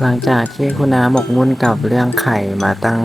หลังจากที่คุณน้าหมกมุ่นกับเรื่องไข่มาตั้ง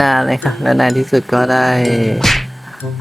นานเลยค่ะ และในที่สุดก็ได้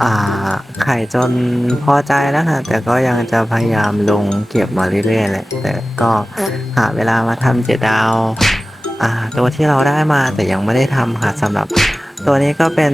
อ่า ไข่จนพอใจแล้วค่ะ แต่ก็ยังจะพยายามลงเก็บมาเรื่อยๆแหละ แต่ก็หาเวลามาทำเจ็ดดาว อ่า ตัวที่เราได้มาแต่ยังไม่ได้ทำค่ะสำหรับตัวนี้ก็เป็น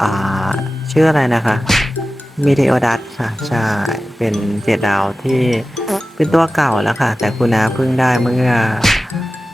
อ่า ชื่ออะไรนะคะ มีเ e โอดัสค่ะ ใช่ เป็นเจ็ดดาวที่เป็นตัวเก่าแล้วค่ะ แต่คุณนาเพิ่งได้เมื่อ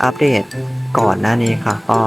อัปเดตก่อนหน้านี้ค่ะ ก็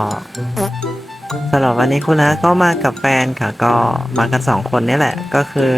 สำหรับวันนี้คุณนาก็มากับแฟนค่ะ ก็มากันสองคนนี่แหละ ก็คือ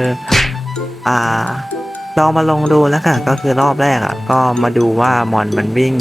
อ่าลองมาลงดูแล้วค่ะ ก็คือรอบแรกอะ ก็มาดูว่ามอนมันวิ่ง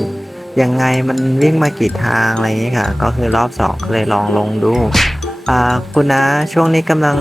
ยังไงมันวิ่งมากี่ทางอะไรอย่างนี้ค่ะ ก็คือรอบสองเลยลองลงดู อ่าคุณนะช่วงนี้กำลัง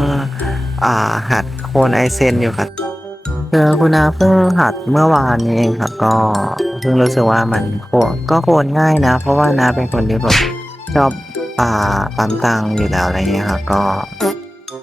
อ่าหัด โคนไอเซนอยู่ครับคือคุณนาเพิ่งหัดเมื่อวานนี้เองครับ ก็เพิ่งรู้สึกว่ามันโคนก็โคนง่ายนะ เพราะว่านาเป็นคนที่แบบชอบอ่าปั๊มตังอยู่แล้วอะไรเงี้ยครับก็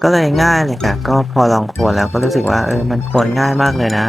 ก็เลยง่ายเลยค่ะ ก็พอลองโคนแล้วก็รู้สึกว่าเออมันโคนง่ายมากเลยนะ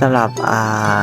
สำหรับอ่า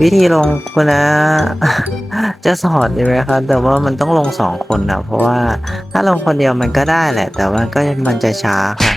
วิธีลงคุณนะ จะสอนดีไหมครับ แต่ว่ามันต้องลงสองคนนะเพราะว่าถ้าลงคนเดียวมันก็ได้แหละ แต่ว่าก็มันจะช้าค่ะ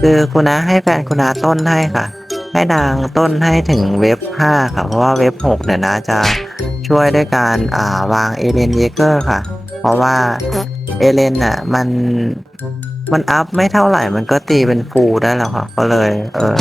คือคุณนะให้แฟนคุณนาต้นให้ค่ะ ให้นางต้นให้ถึงเว็บ 5 ค่ะ เพราะว่าเว็บ 6 เนี่ยนะจะช่วยด้วยการอ่าวางเอเลนเยเกอร์ค่ะ เพราะว่าเอเลนอะมันมันอัพไม่เท่าไหร่มันก็ตีเป็นฟูได้แล้วค่ะ ก็เลย เออ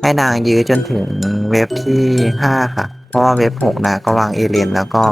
ให้นางยื้อจนถึงเว็บที่ 5 ค่ะ เพราะว่าเว็บ 6 นะก็วางเอเลนแล้วก็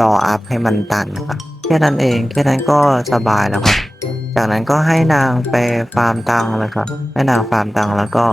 รออัพให้มันตันค่ะแค่นั้นเองแค่นั้นก็สบายแล้วครับ จากนั้นก็ให้นางไปฟาร์มตังค์เลยครับ ให้นางฟาร์มตังค์แล้วก็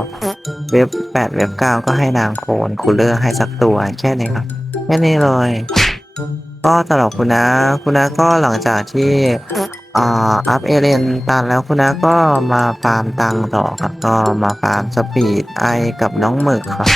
เว็บ8เว็บ9ก็ให้นางโคนคูลเลอร์ให้สักตัวแค่นี้ครับแค่นี้เลย ก็สำหรับคุณนะคุณนะก็หลังจากที่อ่าอัพเอเลนตันแล้วคุณนะก็มาฟาร์มตังค์ต่อครับ ก็มาฟาร์มสปีดไอกับน้องหมึกครับ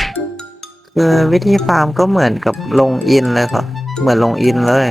คือวิธีฟาร์มก็เหมือนกับลงอินเลยครับ เหมือนลงอินเลย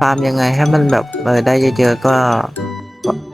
ฟาร์มยังไงให้มันแบบเออได้เยอะๆก็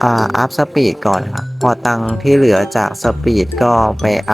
อ่าอัพสปีดก่อนครับพอตังที่เหลือจากสปีดก็ไปไอ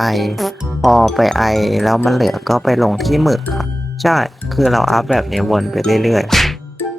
พอไปไอแล้วมันเหลือก็ไปลงที่หมึกครับใช่คือเราอัพแบบนี้วนไปเรื่อย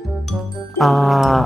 ๆอ่า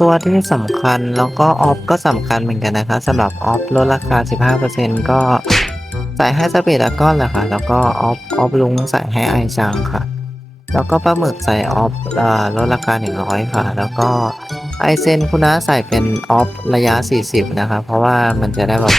ตัวที่สำคัญแล้วก็ออฟก็สำคัญเหมือนกันนะคะสำหรับออฟลดราคา 15%ก็ใส่ให้สปีดแล้วก็แหละค่ะ แล้วก็ออฟออฟลุงใส่ให้ไอจังค่ะ แล้วก็ปลาหมึกใส่ออฟลดราคา 100 ค่ะ แล้วก็ ไอเซนคุณน้าใส่เป็นออฟระยะ 40 นะคะเพราะว่ามันจะได้แบบ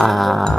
อ่า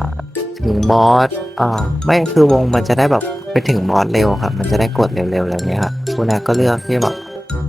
ถึงบอสอ่าไม่คือวงมันจะได้แบบไปถึงบอสเร็วครับ มันจะได้กดเร็วๆแบบนี้ค่ะคุณน้าก็เลือกที่แบบ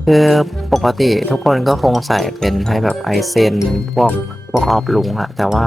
คือปกติทุกคนก็คงใส่เป็นให้แบบไอเซนพวกพวกออฟลุงอะแต่ว่า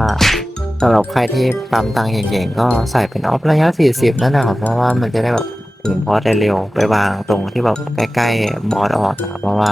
สำหรับใครที่ปั๊มตังค์เก่งๆก็ใส่เป็นออฟระยะ 40 นั่นแหละครับเพราะว่ามันจะได้แบบถึงบอสได้เร็วไปวางตรงที่แบบใกล้ๆบอสออกนะครับเพราะว่า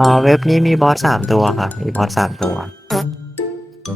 อ่าเว็บนี้มีบอสสามตัวค่ะ มีบอสสามตัว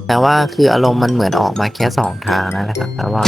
แต่ว่าคืออารมณ์มันเหมือนออกมาแค่สองทางนั่นแหละครับแต่ว่า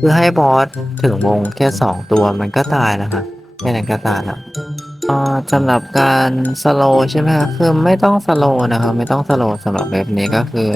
คือให้บอสถึงวงแค่สองตัวมันก็ตายแล้วค่ะแค่นั้นก็ตายแล้วอ่าสำหรับการสโลใช่ไหมคะคือไม่ต้องสโลนะครับไม่ต้องสโลสำหรับเว็บนี้ก็คือ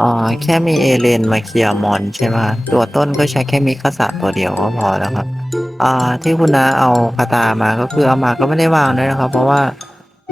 อ่าแค่มีเอเลนมาเคลียร์มอนใช่ไหมตัวต้นก็ใช้แค่มิคาสะตัวเดียวก็พอแล้วครับอ่าที่คุณน้าเอาคาตามาก็คือเอามาก็ไม่ได้วางด้วยนะครับ เพราะว่า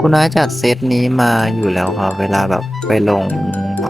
คุณน้าจัดเซตนี้มาอยู่แล้วครับเวลาแบบไปลง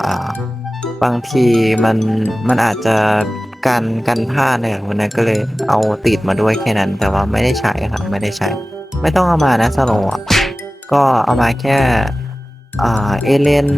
อ่าบางทีมันมันอาจจะกันกันพลาดเนี่ยคุณน้าก็เลยเอาติดมาด้วยแค่นั้น แต่ว่าไม่ได้ใช้ครับไม่ได้ใช้ ไม่ต้องเอามานะสโลอะก็เอามาแค่อ่าเอเลน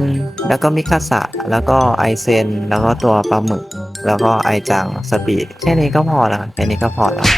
แล้วก็มิคาสะ แล้วก็ไอเซน แล้วก็ตัวปลาหมึก แล้วก็ไอจังสปีดแค่นี้ก็พอแล้วแค่นี้ก็พอแล้ว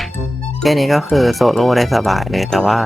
แค่นี้ก็คือโซโล่ได้สบายเลยแต่ว่า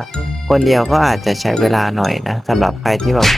คนเดียวก็อาจจะใช้เวลาหน่อยนะสำหรับใครที่แบบ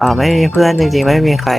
อ่าไม่มีเพื่อนจริง ๆ ไม่มีใคร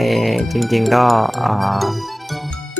จริง ๆ ก็อ่า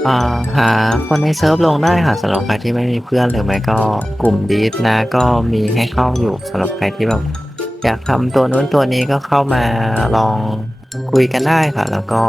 อ่าหาคนในเซิร์ฟลงได้ค่ะสำหรับใครที่ไม่มีเพื่อนหรือไม่ก็กลุ่มดีดนะ ก็มีให้เข้าอยู่สำหรับใครที่แบบอยากทำตัวนู้นตัวนี้ก็เข้ามาลองคุยกันได้ค่ะ แล้วก็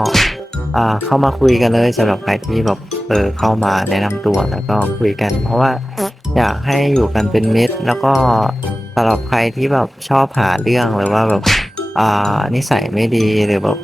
อ่าเข้ามาคุยกันเลยสำหรับใครที่แบบเออเข้ามาแนะนำตัวแล้วก็คุยกัน เพราะว่าอยากให้อยู่กันเป็นมิตรแล้วก็ สำหรับใครที่แบบชอบหาเรื่องหรือว่าแบบ อ่า นิสัยไม่ดีหรือแบบ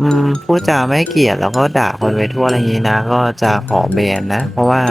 อืมพูดจาไม่เกียดแล้วก็ด่าคนไปทั่วอะไรอย่างนี้นะ ก็จะขอแบนนะ เพราะว่า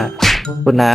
คุณนะ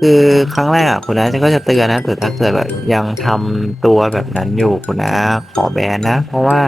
คือครั้งแรกอะคุณน้าก็จะเตือนนะแต่ถ้าเกิดแบบยังทำตัวแบบนั้นอยู่คุณน้าขอแบนนะ เพราะว่า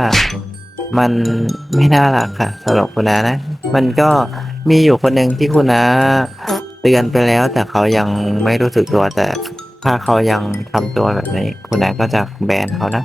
มันไม่น่ารักค่ะสำหรับคุณน้านะ มันก็มีอยู่คนหนึ่งที่คุณน้าเตือนไปแล้วแต่เขายังไม่รู้สึกตัวแต่ ถ้าเขายังทำตัวแบบนี้ คุณน้าก็จะแบนเขานะ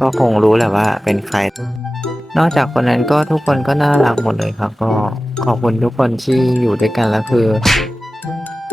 ก็คงรู้แหละว่าเป็นใคร นอกจากคนนั้นก็ทุกคนก็น่ารักหมดเลยครับ ก็ขอบคุณทุกคนที่อยู่ด้วยกันแล้วคือ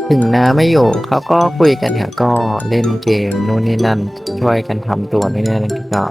ถึงน้าไม่อยู่เขาก็คุยกันค่ะก็เล่นเกมนู่นนี่นั่น ช่วยกันทำตัวนี่นั่นก็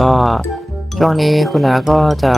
ก็ ช่วงนี้คุณน้าก็จะ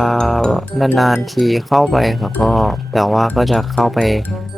นานๆทีเข้าไปค่ะก็ แต่ว่าก็จะเข้าไป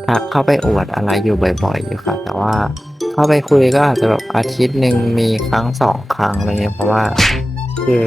ทักเข้าไปอวดอะไรอยู่บ่อยๆอยู่ค่ะ แต่ว่าเข้าไปคุยก็อาจจะแบบอาทิตย์หนึ่งมีครั้งสองครั้งอะไรเงี้ยเพราะว่าคือ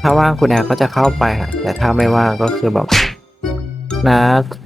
ถ้าว่างคุณนาก็จะเข้าไปค่ะแต่ถ้าไม่ว่างก็คือแบบนา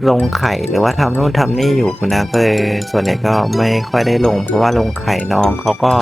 ลงไข่หรือว่าทำนู่นทำนี่อยู่คุณนาก็เลยส่วนใหญ่ก็ไม่ค่อยได้ลง เพราะว่าลงไข่น้องเขาก็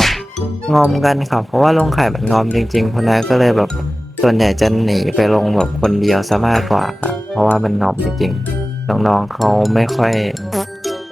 งอมกันค่ะเพราะว่าลงไข่แบบงอมจริง ๆคุณนาก็เลยแบบ ส่วนใหญ่จะหนีไปลงแบบคนเดียวซะมากกว่าค่ะเพราะว่ามันงอมจริงๆน้องๆเขาไม่ค่อย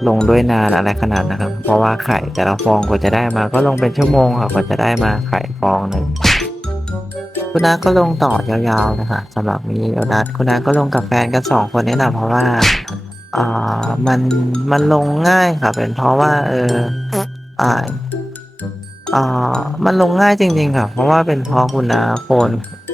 ลงด้วยนานอะไรขนาดนะครับ เพราะว่าไข่แต่ละฟองกว่าจะได้มาก็ลงเป็นชั่วโมงค่ะกว่าจะได้มาไข่ฟองหนึ่งคุณน้าก็ลงต่อยาวๆนะคะสำหรับมีโอนัทคุณน้าก็ลงกับแฟนกันสองคนนี่แหละเพราะว่าอ่ามันมันลงง่ายค่ะเป็นเพราะว่าเอออ่า อ่ามันลงง่ายจริง ๆ ค่ะ เพราะว่าเป็นเพราะคุณน้าโฟน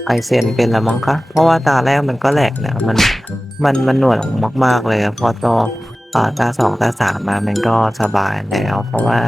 ไอเซนเป็นละมั้งคะ เพราะว่าตาแรกมันก็แหลกนะ มัน มัน มันหนวงมาก ๆ เลยพอต่ออ่าตาสองตาสามมามันก็สบายแล้ว เพราะว่า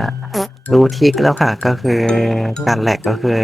รู้ทริกแล้วค่ะ ก็คือการแหลกก็คือ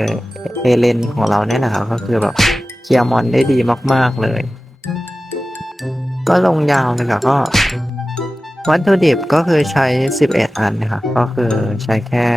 เอเลนของเราเนี่ยแหละครับก็คือแบบเคลียร์มอนได้ดีมาก ๆ เลย ก็ลงยาวเลยค่ะก็วัตถุดิบก็คือใช้ 11 อันนะคะก็คือใช้แค่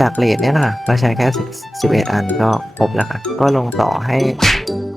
จากเลทเนี่ยนะคะก็ใช้แค่ 11 อันก็ครบแล้วค่ะ ก็ลงต่อให้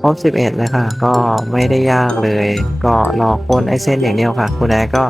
ครบ 11 เลยค่ะ ก็ไม่ได้ยากเลย ก็รอคนไอเซนอย่างเดียวค่ะ คุณแอก็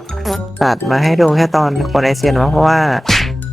ตัดมาให้ดูแค่ตอนคนไอเซนเพราะว่า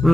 อื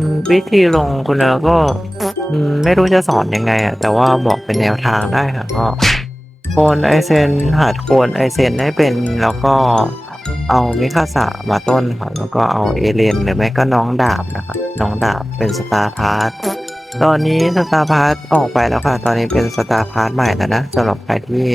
ม วิธีลงคุณแอก็ไม่รู้จะสอนยังไงอะ แต่ว่าบอกเป็นแนวทางได้ค่ะ ก็โคนไอเซนหัดโคนไอเซนให้เป็นแล้วก็ เอามิคาสะมาต้นค่ะแล้วก็เอาเอเลนหรือไม่ก็น้องดาบนะครับน้องดาบเป็นสตาร์พาร์ทตอนนี้สตาร์พาร์ทออกไปแล้วค่ะ ตอนนี้เป็นสตาร์พาร์ทใหม่แล้วนะสำหรับใครที่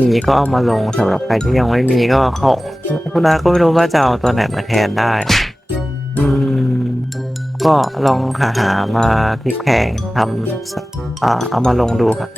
มีก็เอามาลงสำหรับใครที่ยังไม่มีก็เขาคุณนาก็ไม่รู้ว่าจะเอาตัวไหนมาแทนได้ อืม ก็ลองหาหามาพลิกแพลงทำเอามาลงดูค่ะ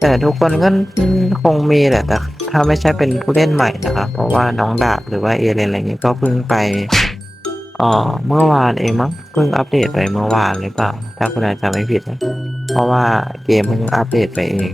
แต่ทุกคนก็คงมีแหละแต่ถ้าไม่ใช่เป็นผู้เล่นใหม่นะครับ เพราะว่าน้องดาบหรือว่าเอเลนอะไรเงี้ยก็เพิ่งไปเอ่อเมื่อวานเองมั้งเพิ่งอัปเดตไปเมื่อวานหรือเปล่า ถ้าคุณอาจจะไม่ผิดนะเพราะว่าเกมเพิ่งอัปเดตไปเอง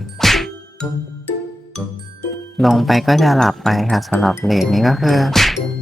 ลงไปก็จะหลับไปค่ะสำหรับเลนนี้ก็คือ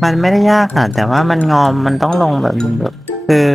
มันไม่ได้ยากค่ะ แต่ว่ามันงอมมันต้องลงแบบแบบคือ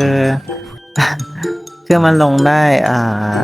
คือมันลงได้อ่า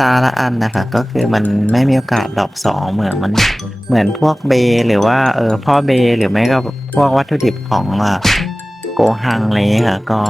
ตาละอันนะคะ ก็คือมันไม่มีโอกาสดรอปสองเหมือนมันเหมือนพวกเบหรือว่าเออพ่อเบหรือไม่ก็พวกวัตถุดิบของอ่าโกหังเงี้ยค่ะ ก็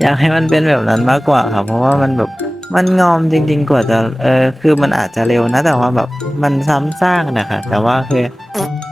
อยากให้มันเป็นแบบนั้นมากกว่าค่ะ เพราะว่ามันแบบมันงอมจริง ๆ กว่าจะเออคือมันอาจจะเร็วนะ แต่ว่าแบบมันซ้ำซากนะคะแต่ว่าคือ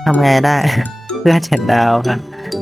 ทำไงได้ เพื่อเจ็ดดาวค่ะ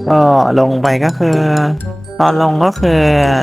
ก็ลงไปก็คือ ตอนลงก็คือ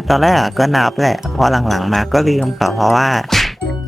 ตอนแรกอะก็นับแหละ พอหลังๆมาก็ลืมค่ะเพราะว่า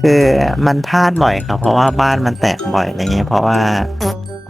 คือมันพลาดบ่อยค่ะเพราะว่าบ้านมันแตกบ่อยอะไรเงี้ยเพราะว่า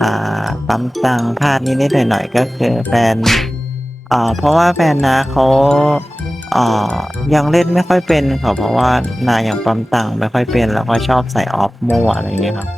อ่าปั๊มตังคพลาดนิดๆหน่อยๆก็คือแฟนอ่าเพราะว่าแฟนนาเขาอ่ายังเล่นไม่ค่อยเป็นค่ะเพราะว่านายังปั๊มตังไม่ค่อยเป็น แล้วก็ชอบใส่ออฟมั่วอะไรเงี้ยครับ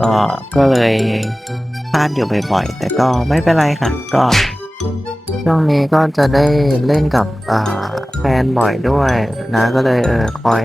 ก็ก็เลยพลาดอยู่บ่อยๆแต่ก็ไม่เป็นไรค่ะ ก็ ช่วงนี้ก็จะได้เล่นกับแฟนบ่อยด้วยนะก็เลยเออคอย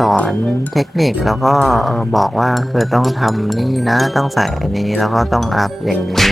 สอนเทคนิคแล้วก็เออบอกว่าคือต้องทำนี่นะต้องใส่อันนี้แล้วก็ต้องอัพอย่างนี้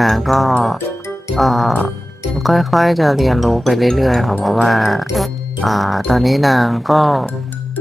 นางก็เออค่อยๆจะเรียนรู้ไปเรื่อยๆค่ะเพราะว่าอ่า ตอนนี้นางก็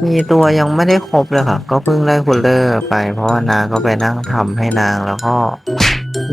มีตัวยังไม่ได้ครบเลยค่ะ ก็เพิ่งได้คูลเลอร์ไป เพราะว่านางก็ไปนั่งทำให้นางแล้วก็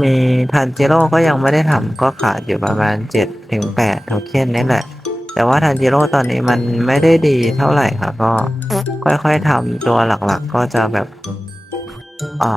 มีทันเจโร่ก็ยังไม่ได้ทำก็ขาดอยู่ประมาณ7ถึง8โทเค็นนี่แหละ แต่ว่าทันเจโร่ตอนนี้มันไม่ได้ดีเท่าไหร่ค่ะ ก็ค่อยๆทำตัวหลักๆ ก็จะแบบอ่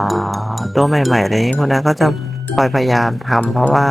าตัวใหม่ๆอะไรนี้คนนั้นก็จะคอยพยายามทำเพราะว่า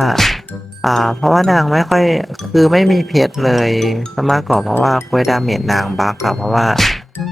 อ่า เพราะว่านางไม่ค่อยคือไม่มีเพชรเลยซะมากกว่าเพราะว่าคุยดาเมจนางบักอะเพราะว่า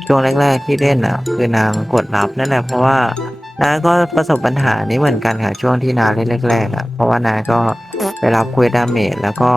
ช่วงแรก ๆที่เล่นอะ คือนางกดรับนั่นแหละเพราะว่า นาก็ประสบปัญหานี้เหมือนกันค่ะช่วงที่นาเล่นแรกๆอะเพราะว่านาก็ไปรับคุยดาเมจแล้วก็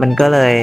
มันก็เลย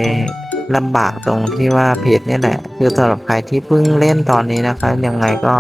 ลำบากตรงที่ว่าเพจเนี่ยแหละ คือสำหรับใครที่เพิ่งเล่นตอนนี้นะคะ ยังไงก็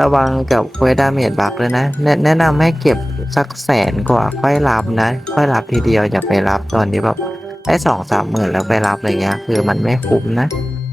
ระวังกับเควดาเมจบักเลยนะแนะ แนะนำให้เก็บสักแสนกว่าค่อยรับนะ ค่อยรับทีเดียวอย่าไปรับตอนนี้แบบได้สองสามหมื่นแล้วไปรับอะไรเงี้ย คือมันไม่คุ้มนะ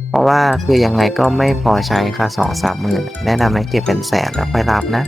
เพราะว่าคือยังไงก็ไม่พอใช้ค่ะสองสามหมื่นแนะนำให้เก็บเป็นแสนแล้วค่อยรับนะ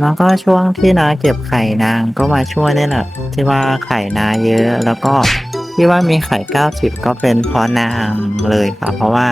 แล้วก็ช่วงที่นาเก็บไข่นางก็มาช่วยนี่แหละที่ว่าไข่นาเยอะแล้วก็ที่ว่ามีไข่เก้าสิบก็เป็นเพราะนางเลยค่ะ เพราะว่า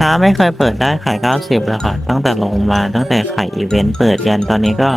น้าไม่เคยเปิดได้ไข่เก้าสิบเลยค่ะ ตั้งแต่ลงมาตั้งแต่ไข่อีเวนต์เปิดยันตอนนี้ก็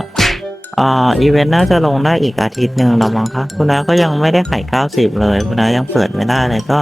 อ่าอีเวนต์น่าจะลงได้อีกอาทิตย์หนึ่งแล้วมั้งคะคุณน้าก็ยังไม่ได้ไข่เก้าสิบเลย คุณน้ายังเปิดไม่ได้เลยก็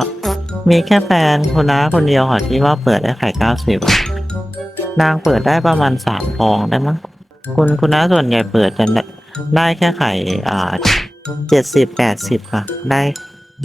มีแค่แฟนคุณน้าคนเดียวค่ะที่ว่าเปิดได้ไข่เก้าสิบนางเปิดได้ประมาณสามฟองได้มั้งคุณคุณน้าส่วนใหญ่เปิดจะได้ได้แค่ไข่อ่าเจ็ดสิบแปดสิบค่ะ ได้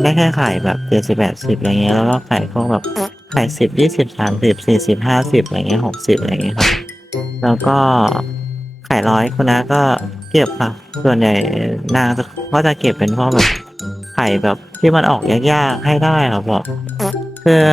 ได้แค่ไข่แบบเจ็ดสิบแปดสิบอะไรเงี้ยแล้วก็ไข่พวกแบบไข่สิบยี่สิบสามสิบสี่สิบห้าสิบอะไรเงี้ยหกสิบอะไรเงี้ยครับแล้วก็ไข่ร้อยคุณน้าก็เก็บค่ะ ส่วนใหญ่นางก็จะเก็บเป็นพวกแบบไข่แบบ ที่มันออกยากๆให้ได้ครับบอกคือ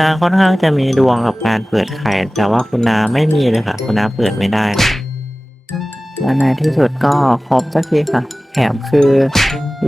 นางค่อนข้างจะมีดวงกับการเปิดไข่ แต่ว่าคุณนาไม่มีเลยค่ะ คุณนาเปิดไม่ได้และในที่สุดก็ครบสักทีค่ะแถมคือ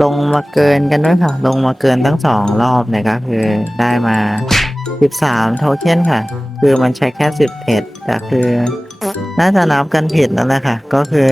ลงมาเกินกันด้วยค่ะ ลงมาเกินทั้งสองรอบเนี่ยก็คือได้มา 13 โทเค็นค่ะ คือมันใช้แค่ 11แต่คือ น่าจะนับกันผิดแล้วแหละค่ะ ก็คือ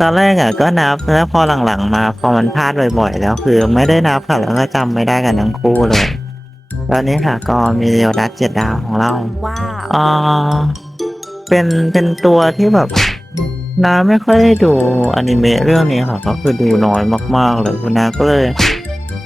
ตอนแรกอะก็นับแล้วพอหลังๆมา พอมันพลาดบ่อยๆ แล้วคือไม่ได้นับค่ะแล้วก็จำไม่ได้กันทั้งคู่เลยแล้วนี้ค่ะ ก็มีเรียวดัตเจ็ดดาวของเรา Wow. อ่าเป็นเป็นตัวที่แบบน้าไม่ค่อยได้ดูอนิเมะเรื่องนี้ค่ะ ก็คือดูน้อยมาก ๆ เลยคุณน้าก็เลย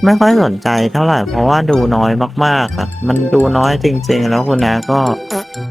ไม่ค่อยสนใจเท่าไหร่เพราะว่าดูน้อยมากๆค่ะ มันดูน้อยจริง ๆ แล้วคุณน้าก็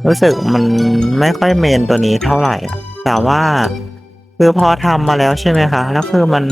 รู้สึกมันไม่ค่อยเมนตัวนี้เท่าไหร่ แต่ว่าคือพอทำมาแล้วใช่ไหมคะ แล้วคือมัน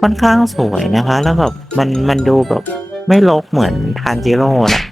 ค่อนข้างสวยนะคะ แล้วแบบมันมันดูแบบไม่ลกเหมือนทานจิโร่นะ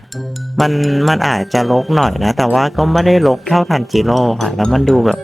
มันมันอาจจะลกหน่อยนะ แต่ว่าก็ไม่ได้ลกเท่าทันจิโร่ค่ะ แล้วมันดูแบบ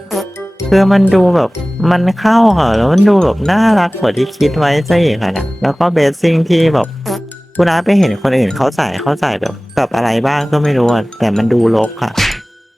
คือมันดูแบบมันเข้าค่ะ แล้วมันดูแบบน่ารักกว่าที่คิดไว้ซะอีกค่ะนะแล้วก็เบสซิ่งที่แบบคุณน้าไปเห็นคนอื่นเขาใส่เขาใส่แบบกับอะไรบ้างก็ไม่รู้แต่มันดูลกค่ะ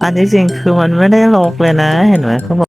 อันที่จริงคือมันไม่ได้ลกเลยนะ เห็นไหมเขาบอก